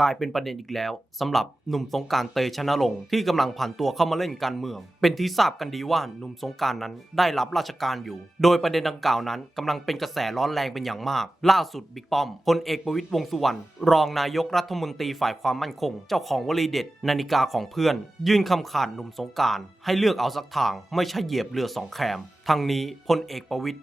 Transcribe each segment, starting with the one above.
กลายเป็นประเด็นอีกแล้วสำหรับหนุ่มสงการเตชะนรงค์ที่กำลังผันตัวเข้ามาเล่นการเมือง เป็นที่ทราบกันดีว่าหนุ่มสงการนั้นได้รับราชการอยู่ โดยประเด็นดังกล่าวนั้นกำลังเป็นกระแสร้อนแรงเป็นอย่างมาก ล่าสุดบิ๊กป้อมพลเอกประวิตยวงสุวรรณรองนายกรัฐมนตรีฝ่ายความมั่นคง เจ้าของวลีเด็ด นาฬิกาของเพื่อน ยื่นคำขาดหนุ่มสงการให้เลือกเอาสักทาง ไม่ใช่เหยียบเรือสองแคม ทั้งนี้พลเอกประวิตย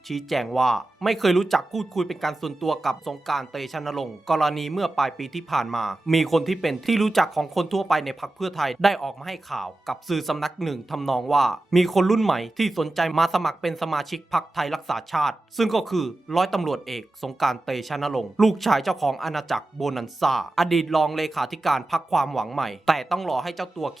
ชี้แจงว่า ไม่เคยรู้จักพูดคุยเป็นการส่วนตัวกับสงการเตชะนรงค์กรณีเมื่อปลายปีที่ผ่านมา มีคนที่เป็นที่รู้จักของคนทั่วไปในพักเพื่อไทยได้ออกมาให้ข่าวกับสื่อสำนักหนึ่งทำนองว่า มีคนรุ่นใหม่ที่สนใจมาสมัครเป็นสมาชิกพักไทยรักษาชาติ ซึ่งก็คือร้อยตำรวจเอกสงการเตชะนรงค์ลูกชายเจ้าของอาณาจักรโบนันซาอดีตรองเลขาธิการพักความหวังใหม่ แต่ต้องรอให้เจ้าตัวเค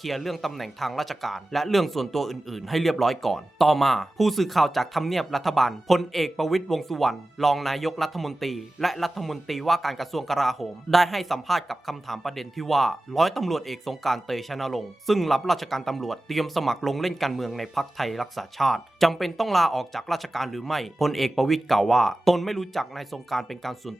ลียร์เรื่องตำแหน่งทางราชการ และเรื่องส่วนตัวอื่น ๆ ให้เรียบร้อยก่อน ต่อมาผู้สื่อข่าวจากทำเนียบรัฐบาลพลเอกประวิตยวงสุวรรณรองนายกรัฐมนตรี และรัฐมนตรีว่าการกระทรวงกลาโหม ได้ให้สัมภาษณ์กับคำถามประเด็นที่ว่าร้อยตำรวจเอกสงการเตยชนะนรงซึ่งรับราชการตำรวจเตรียมสมัครลงเล่นการเมืองในพักไทยรักษาชาติจำเป็นต้องลาออกจากราชการหรือไม่พลเอกประวิตยกล่าวว่า ตนไม่รู้จักนายสงการเป็นการส่วน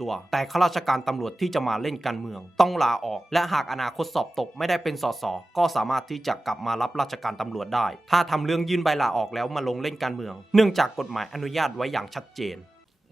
ตัว แต่ข้าราชการตำรวจที่จะมาเล่นการเมือง ต้องลาออก และหากอนาคตสอบตกไม่ได้เป็นสสก็สามารถที่จะกลับมารับราชการตำรวจได้ ถ้าทำเรื่องยื่นใบลาออกแล้วมาลงเล่นการเมืองเมือง เนื่องจากกฎหมายอนุญาตไว้อย่างชัดเจน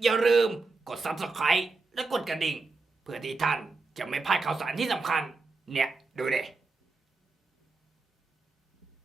อย่าลืมกด subscribe และกดกระดิ่ง เพื่อที่ท่านจะไม่พลาดข่าวสารที่สำคัญ เนี่ย ดูเด